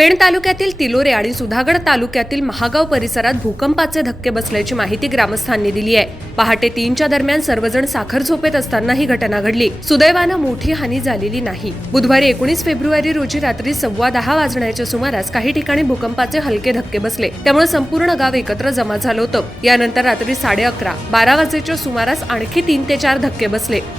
पेण तालुक्यातील तिलोरे आणि सुधागड तालुक्यातील महागाव परिसरात भूकंपाचे धक्के बसल्याची माहिती ग्रामस्थांनी दिली आहे. पहाटे तीनच्या दरम्यान सर्वजण साखर झोपेत असताना ही घटना घडली. सुदैवानं मोठी हानी झालेली नाही. बुधवारी एकोणीस फेब्रुवारी रोजी रात्री सव्वा दहा वाजण्याच्या सुमारास काही ठिकाणी भूकंपाचे हलके धक्के बसले. त्यामुळे संपूर्ण गाव एकत्र जमा झालं होतं. यानंतर रात्री साडे अकरा बारा वाजेच्या सुमारास आणखी तीन ते चार धक्के बसले.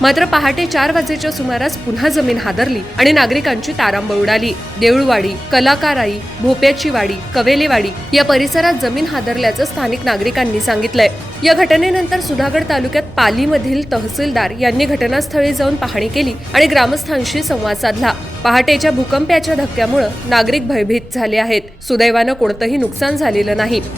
मात्र पहाटे चार वाजेच्या सुमारास पुन्हा जमीन हादरली आणि नागरिकांची तारांबळ उडाली. देऊळवाडी कलाकार कलाकाराई भोप्याची वाडी कवेलेवाडी या परिसरात जमीन हादरल्याचं स्थानिक नागरिकांनी सांगितलंय. या घटनेनंतर सुधागड तालुक्यात पालीमधील तहसीलदार यांनी घटनास्थळी जाऊन पाहणी केली आणि ग्रामस्थांशी संवाद साधला. पहाटेच्या भूकंपाच्या धक्क्यामुळे नागरिक भयभीत झाले आहेत. सुदैवानं कोणतंही नुकसान झालेलं नाही.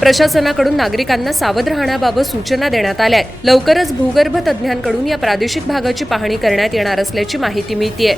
प्रशासनाकडून नागरिकांना सावध राहण्याबाबत सूचना देण्यात आल्या लवकरच भूगर्भ तज्ज्ञांकडून या प्रादेशिक भागाची पाहणी करण्यात येणार असल्याची माहिती मिळतीये.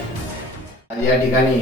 या ठिकाणी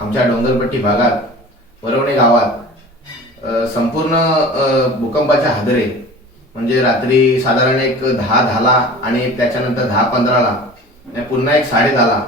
आमच्या डोंगरपट्टी भागात वरवणे गावात संपूर्ण भूकंपाचे भूकंपाच्या हादरे म्हणजे रात्री साधारण एक दहा दहाला आणि त्याच्यानंतर दहा पंधराला पुन्हा एक साडे दहाला.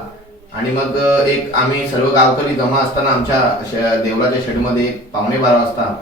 आणि मग एक आम्ही सर्व गावकरी जमा असताना आमच्या देवळाच्या शेडमध्ये एक पावणे बारा वाजता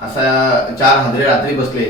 असा चार हादरे रात्री बसले.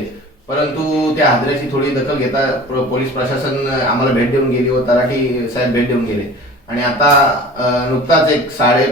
परंतु त्या हादऱ्याची थोडी दखल घेता प्र- पोलीस प्रशासन आम्हाला भेट देऊन गेली व तलाठी साहेब भेट देऊन गेले. आणि आता नुकताच एक साडे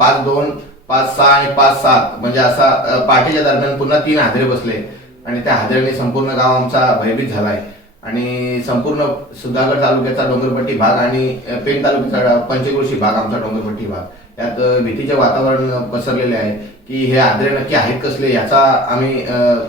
पाच दोन पाच सहा आणि पाच सात म्हणजे असा पाठीच्या दरम्यान पुन्हा तीन हादरे बसले. आणि त्या हादऱ्याने संपूर्ण गाव आमचा भयभीत झालाय. आणि संपूर्ण सुधागड तालुक्याचा डोंगरपट्टी भाग आणि पेन पेण तालुक्याचा पंचकृषी भाग आमचा डोंगरपट्टी भाग. यात भीतीचे वातावरण पसरलेले आहे की हे आद्रे नक्की आहेत कसले याचा आम्ही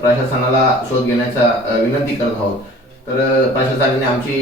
प्रशासनाला शोध घेण्याचा विनंती करत आहोत. तर प्रशासनाने आमची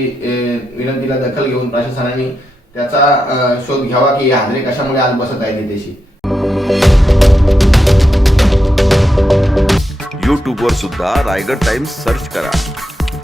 विनंतीला दखल घेऊन प्रशासनाने त्याचा शोध घ्यावा की हे आद्रे कशामुळे आज बसत आहेत तिथेशी यूट्यूबवर सुद्धा रायगड टाइम्स सर्च करा.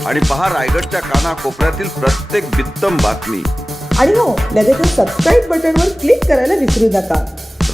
आणि पहा रायगडच्या कानाकोपऱ्यातील प्रत्येक बित्तम बातमी. आणि हो लगेचच सबस्क्राईब बटनवर क्लिक करायला विसरू नका.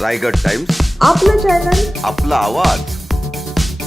रायगड टाइम्स आपलं चॅनल आपला आवाज.